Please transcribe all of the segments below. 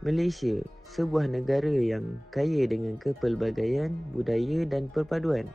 Malaysia, sebuah negara yang kaya dengan kepelbagaian, budaya dan perpaduan.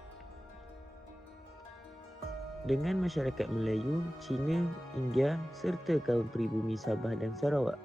Dengan masyarakat Melayu, Cina, India serta kaum pribumi Sabah dan Sarawak,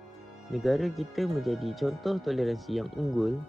negara kita menjadi contoh toleransi yang unggul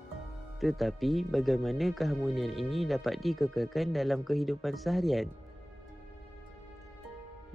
tetapi bagaimana keharmonian ini dapat dikekalkan dalam kehidupan seharian?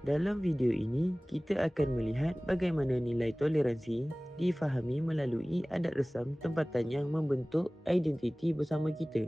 Dalam video ini, kita akan melihat bagaimana nilai toleransi difahami melalui adat resam tempatan yang membentuk identiti bersama kita.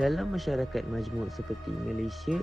Dalam masyarakat majmuk seperti Malaysia,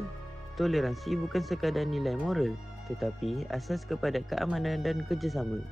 toleransi bukan sekadar nilai moral tetapi asas kepada keamanan dan kerjasama.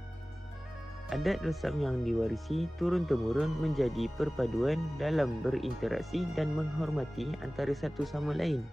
Adat resam yang diwarisi turun-temurun menjadi perpaduan dalam berinteraksi dan menghormati antara satu sama lain.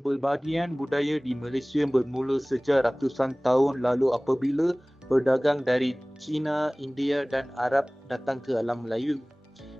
Pelbagian budaya di Malaysia bermula sejak ratusan tahun lalu apabila berdagang dari China, India dan Arab datang ke alam Melayu.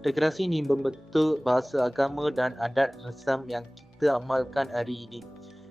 Integrasi ini membentuk bahasa agama dan adat resam yang kita amalkan hari ini.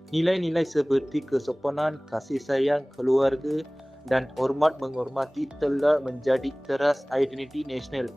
Nilai-nilai seperti kesopanan, kasih sayang, keluarga dan hormat menghormati telah menjadi teras identiti nasional.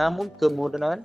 Namun kemodenan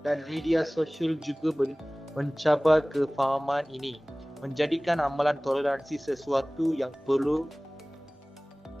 dan media sosial juga ber- mencabar kefahaman ini menjadikan amalan toleransi sesuatu yang perlu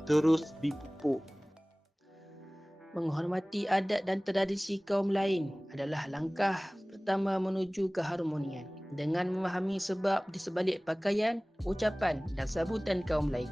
terus dipupuk. Menghormati adat dan tradisi kaum lain adalah langkah pertama menuju keharmonian. Dengan memahami sebab di sebalik pakaian, ucapan dan sabutan kaum lain,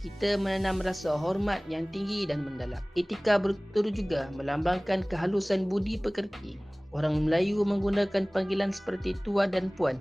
kita menanam rasa hormat yang tinggi dan mendalam. Etika bertutur juga melambangkan kehalusan budi pekerti Orang Melayu menggunakan panggilan seperti tuan dan puan.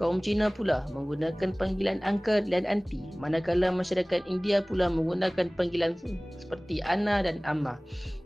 Kaum Cina pula menggunakan panggilan angka dan anti, manakala masyarakat India pula menggunakan panggilan seperti ana dan amma.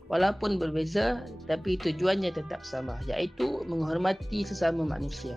Walaupun berbeza, tapi tujuannya tetap sama, iaitu menghormati sesama manusia.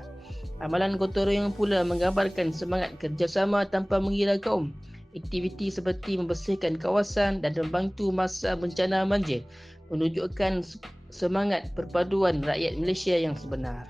Amalan gotong royong pula menggambarkan semangat kerjasama tanpa mengira kaum. Aktiviti seperti membersihkan kawasan dan membantu masa bencana banjir menunjukkan semangat perpaduan rakyat Malaysia yang sebenar.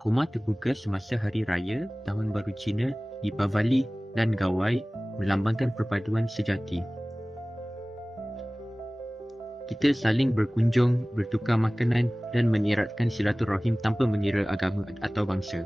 Rumah terbuka semasa Hari Raya Tahun Baru Cina di Pavali dan Gawai melambangkan perpaduan sejati. Kita saling berkunjung, bertukar makanan dan menyeratkan silaturahim tanpa mengira agama atau bangsa.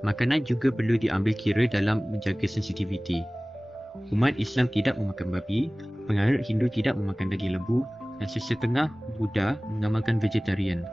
Makanan juga perlu diambil kira dalam menjaga sensitiviti. Umat Islam tidak memakan babi, penganut Hindu tidak memakan daging lembu dan sesetengah Buddha mengamalkan vegetarian.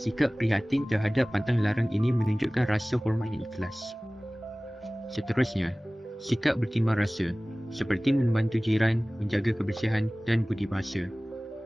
Sikap prihatin terhadap pantang larang ini menunjukkan rasa hormat yang ikhlas. Seterusnya, sikap bertimbang rasa seperti membantu jiran, menjaga kebersihan dan budi bahasa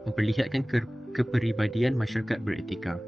memperlihatkan ke- kepribadian masyarakat beretika.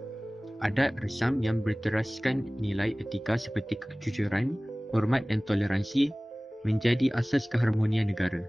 Adat resam yang berteraskan nilai etika seperti kejujuran, hormat dan toleransi menjadi asas keharmonian negara.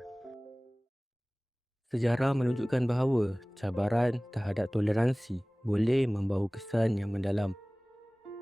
Sejarah menunjukkan bahawa cabaran terhadap toleransi boleh membawa kesan yang mendalam.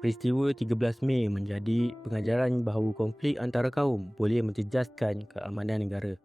Peristiwa 13 Mei menjadi pengajaran bahawa konflik antara kaum boleh menjejaskan keamanan negara.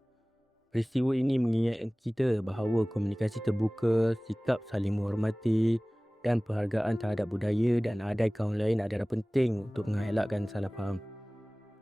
Peristiwa ini mengingatkan kita bahawa komunikasi terbuka, sikap saling menghormati dan penghargaan terhadap budaya dan adat kaum lain adalah penting untuk mengelakkan salah faham.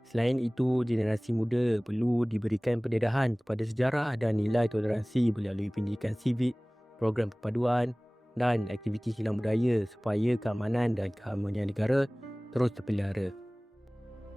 Selain itu, generasi muda perlu diberikan pendedahan kepada sejarah dan nilai toleransi melalui pendidikan sivik, program perpaduan dan aktiviti silang budaya supaya keamanan dan keharmonian negara terus terpelihara.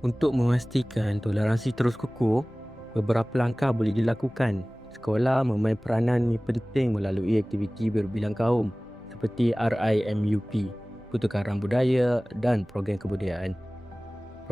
Untuk memastikan toleransi terus kukuh, beberapa langkah boleh dilakukan. Sekolah memain peranan yang penting melalui aktiviti berbilang kaum seperti RIMUP, pertukaran budaya dan program kebudayaan.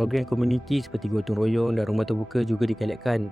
Program komuniti seperti gotong royong dan rumah terbuka juga digalakkan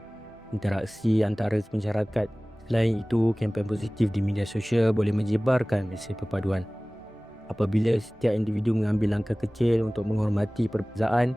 interaksi antara masyarakat. Selain itu, kempen positif di media sosial boleh menyebarkan mesej perpaduan. Apabila setiap individu mengambil langkah kecil untuk menghormati perbezaan,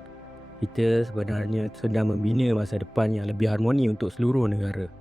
kita sebenarnya sedang membina masa depan yang lebih harmoni untuk seluruh negara.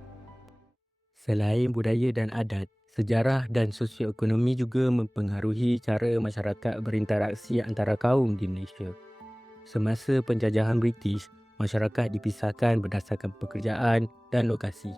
Selain budaya dan adat, sejarah dan sosioekonomi juga mempengaruhi cara masyarakat berinteraksi antara kaum di Malaysia. Semasa penjajahan British, masyarakat dipisahkan berdasarkan pekerjaan dan lokasi.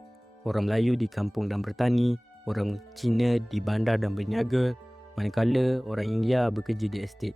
Orang Melayu di kampung dan bertani, orang Cina di bandar dan berniaga, manakala orang India bekerja di estet.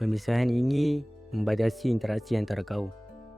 Pemisahan ini membatasi interaksi antara kaum.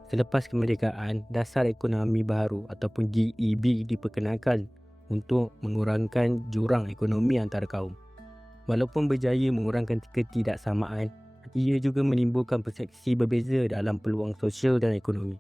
Selepas kemerdekaan, dasar ekonomi baharu ataupun GEB diperkenalkan untuk mengurangkan jurang ekonomi antara kaum. Walaupun berjaya mengurangkan ketidaksamaan, ia juga menimbulkan persepsi berbeza dalam peluang sosial dan ekonomi.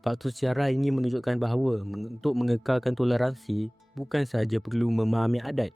Faktor sejarah ini menunjukkan bahawa untuk mengekalkan toleransi bukan sahaja perlu memahami adat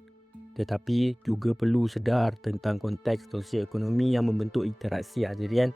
tetapi juga perlu sedar tentang konteks sosial ekonomi yang membentuk interaksi harian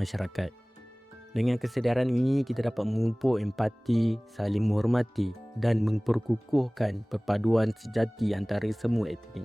masyarakat. Dengan kesedaran ini, kita dapat memupuk empati, saling menghormati dan memperkukuhkan perpaduan sejati antara semua etnik.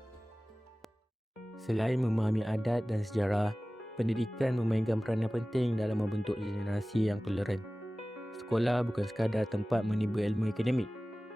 Selain memahami adat dan sejarah, pendidikan memainkan peranan penting dalam membentuk generasi yang toleran. Sekolah bukan sekadar tempat menimba ilmu akademik,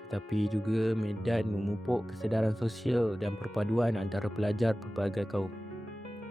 tetapi juga medan memupuk kesedaran sosial dan perpaduan antara pelajar pelbagai kaum.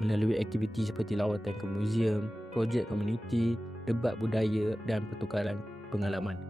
Melalui aktiviti seperti lawatan ke muzium, projek komuniti, debat budaya dan pertukaran pengalaman.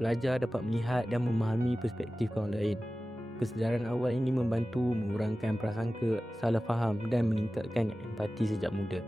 Pelajar dapat melihat dan memahami perspektif kaum lain. Kesedaran awal ini membantu mengurangkan prasangka, salah faham dan meningkatkan empati sejak muda.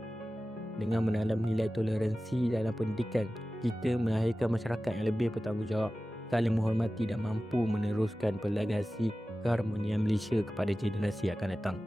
Dengan menanam nilai toleransi dalam pendidikan, kita melahirkan masyarakat yang lebih bertanggungjawab, saling menghormati dan mampu meneruskan pelegasi keharmonian Malaysia kepada generasi akan datang.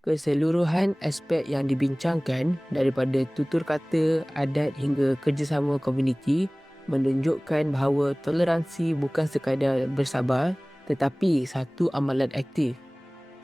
Keseluruhan aspek yang dibincangkan daripada tutur kata, adat hingga kerjasama komuniti menunjukkan bahawa toleransi bukan sekadar bersabar tetapi satu amalan aktif.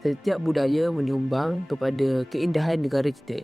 Setiap budaya menyumbang kepada keindahan negara kita.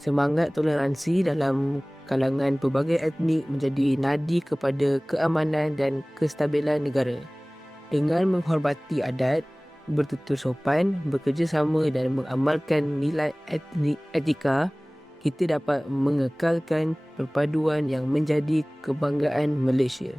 Semangat toleransi dalam kalangan pelbagai etnik menjadi nadi kepada keamanan dan kestabilan negara. Dengan menghormati adat, bertutur sopan, bekerjasama dan mengamalkan nilai etnik etika, kita dapat mengekalkan perpaduan yang menjadi kebanggaan Malaysia.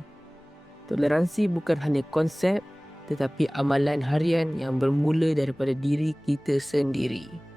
Toleransi bukan hanya konsep tetapi amalan harian yang bermula daripada diri kita sendiri.